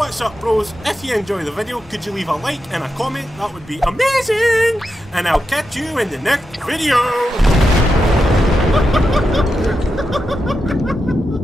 what's up bros? If you enjoy the video, could you leave a like and a comment? That would be amazing! And I'll catch you in the next video!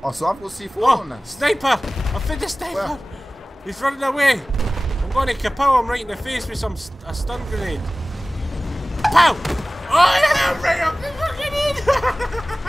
Oh, so I've got C4 Oh, on this. sniper! I found the sniper! Where? He's running away! I'm going to kapow him right in the face with some st a stun grenade. Pow! Oh, yeah, right up the fucking head!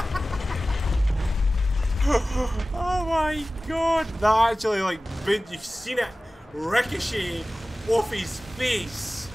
oh my god! That actually, like, been, you've seen it ricochet off his face.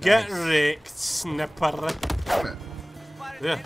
Get Nice. wrecked, snipper. Damn it. Yeah.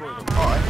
Alright.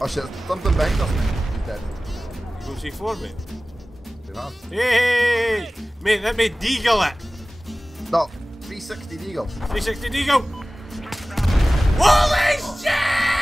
Oh shit, something behind us, mate. He's dead. Go see for me. They have. Hey! Mate, let me deagle it! No, 360 Deagle. 360 Deagle! Holy shit!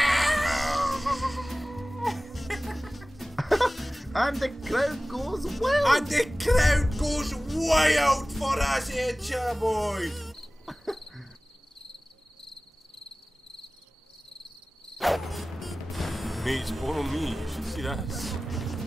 And the crowd goes wild. And the crowd goes wild for us eh, here, boys! Mate, it's born me. You should see this.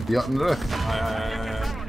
You up in the roof? Aye, aye,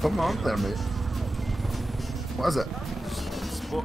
Come on there, mate. What is it? Spot.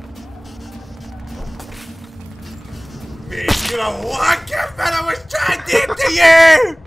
Mate, you're a wanker, man! I was trying to do to you!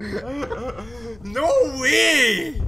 No way!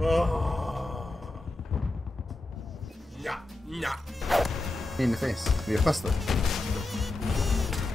Oh. Nah, nah. In the face. With your pistol.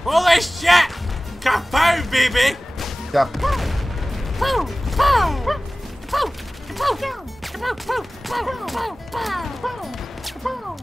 Holy shit! Kapow, baby! Yeah. Pow! Pow! Pow! Kapow! Kapow! Pow! Pow! Pow! Pow! Kapow!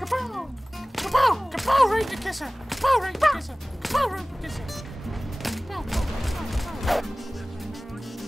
Kapow! Kapow! Kapow! Right to kisser! Kapow! Right to kisser! Kapow! Right to kisser! Pow!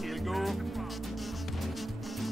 Here we go.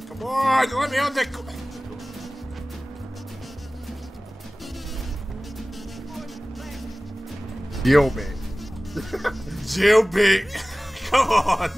Come on! Let me on the... mate. Jailbait! Come on!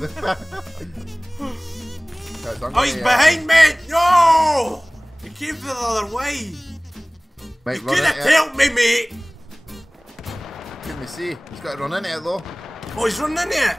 Oh, he's behind me! No! He came from the other way! Mate, You could have helped me, mate! Let me see. He's got to run in it, though. Oh, he's running into it!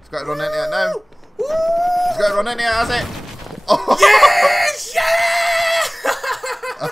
He's got to run into it now. Woo! He's got to run into it, has it? Oh, Yes! Yeah!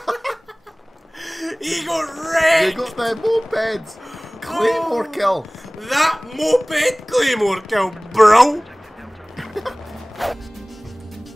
he got you wrecked! got the mopeds. Claymore Oh. kill. That moped claymore kill, bro!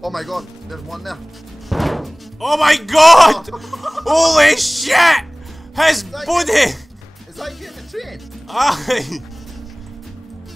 Oh my god, there's one there. Oh my god! Holy shit! His body! Is that you in the train? Aye!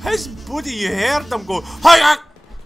His body, you heard him go, Hi!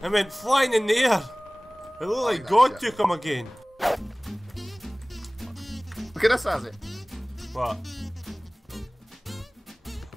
I went flying in the air. It looked like God shit. took him again. Look at this, has it? What?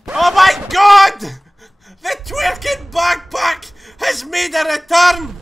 Oh my god! The twerking backpack has made a return!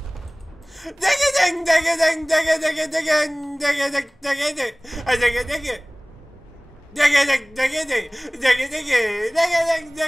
Dig a ding, dig a ding, dig a dig a dig a dig a dig dig a dig a dig a dig a dig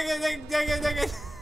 a dig dig a dig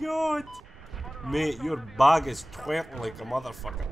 god! Mate, your bag is twerking like a motherfucker.